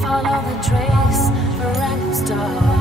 Follow the trace for random stars.